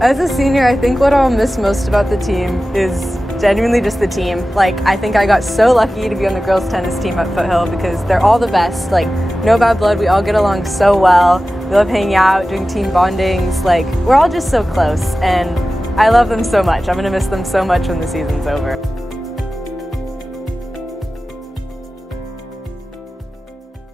As a senior, I think what I'll miss most about the team is genuinely just the team. Like, I think I got so lucky to be on the girls' tennis team at Foothill because they're all the best. Like, no bad blood, we all get along so well. We love hanging out, doing team bondings. Like, we're all just so close, and I love them so much. I'm gonna miss them so much when the season's over.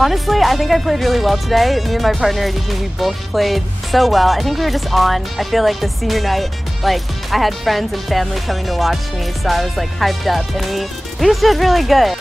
Honestly, I think I played really well today. Me and my partner Aditi, we both played so well. I think we were just on. I feel like the senior night, like I had friends and family coming to watch me, so I was like hyped up and we, we just did really good.